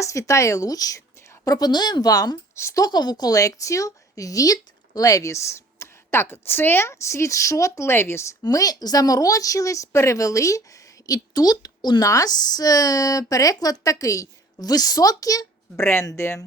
Вас вітає Луч. Пропонуємо вам стокову колекцію від Levi's. Так, це світшот Levi's. Ми заморочились, перевели, і тут у нас е, переклад такий: високі бренди.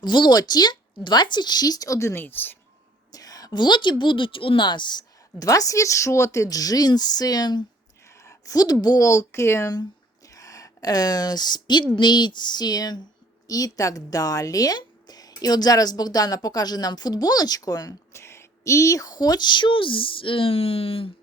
В лоті 26 одиниць. В лоті будуть у нас два світшоти, джинси, футболки, спідниці і так далі. І от зараз Богдана покаже нам футболочку. І хочу ем,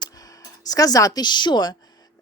сказати, що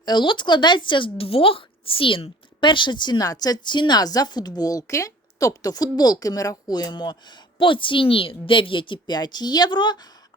лот складається з двох цін. Перша ціна це ціна за футболки. Тобто футболки ми рахуємо по ціні 9,5 євро.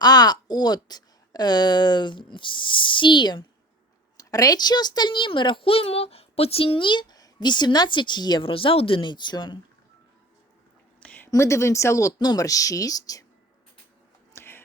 А от е, всі речі остальні ми рахуємо по ціні 18 євро за одиницю. Ми дивимося лот номер 6.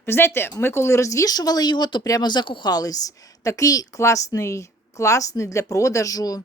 Ви знаєте, ми коли розвішували його, то прямо закохались. Такий класний, класний для продажу.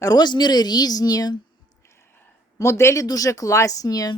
Розміри різні, моделі дуже класні.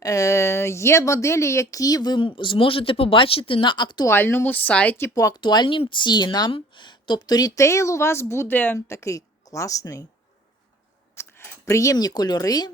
Е, Є моделі, які ви зможете побачити на актуальному сайті по актуальним цінам. Тобто рітейл у вас буде такий класний. Приємні кольори.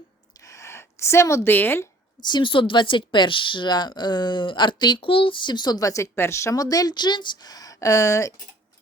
Це модель 721 е, артикул, 721 модель джинс. Е,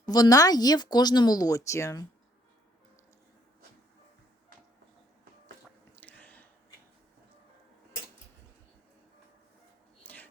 вона є в кожному лоті.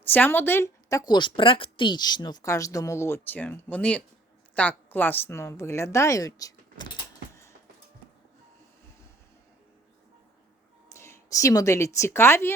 Ця модель також практично в кожному лоті. Вони так класно виглядають. Всі моделі цікаві.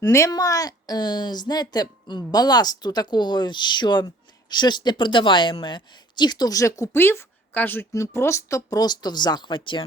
Нема, е, знаєте, баласту такого, що щось не продаваємо. Ті, хто вже купив, кажуть, ну просто-просто в захваті.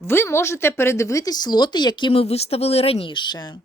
Ви можете передивитись лоти, які ми виставили раніше,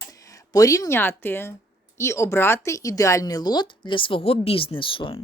порівняти і обрати ідеальний лот для свого бізнесу.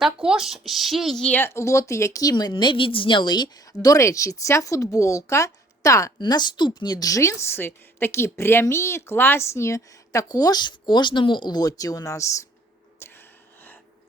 Також ще є лоти, які ми не відзняли. До речі, ця футболка та наступні джинси, такі прямі, класні, також в кожному лоті у нас.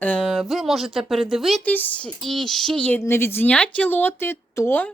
Е, Ви можете передивитись, і ще є невідзняті лоти, то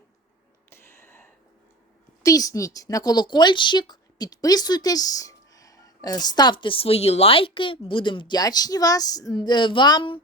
тисніть на колокольчик, підписуйтесь, е, ставте свої лайки, будемо вдячні вас, е, вам.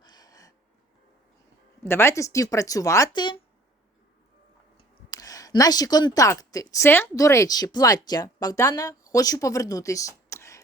Давайте співпрацювати. Наші контакти. Це, до речі, плаття. Богдана, хочу повернутись.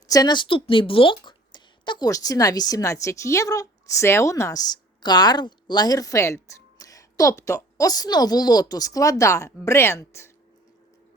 Це наступний блок. Також ціна 18 євро. Це у нас Карл Лагерфельд. Тобто основу лоту складає бренд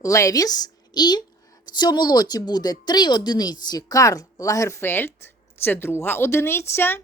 Levi's. І в цьому лоті буде три одиниці Карл Лагерфельд. Це друга одиниця.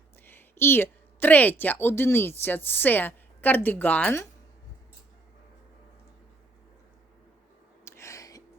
І Третя одиниця це кардиган.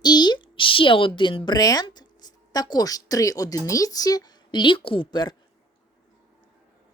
І ще один бренд, також три одиниці Лі Купер.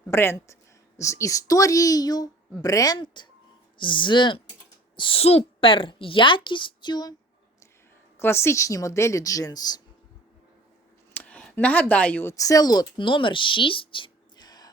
Бренд з історією, бренд з супер якістю, класичні моделі джинс. Нагадаю, це лот номер 6.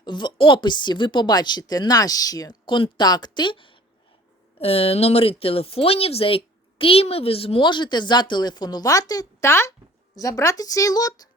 В описі ви побачите наші контакти, е, номери телефонів, за якими ви зможете зателефонувати та забрати цей лот.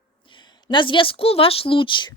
На зв'язку ваш луч.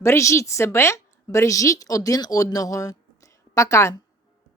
Бережіть себе, бережіть один одного. Пока!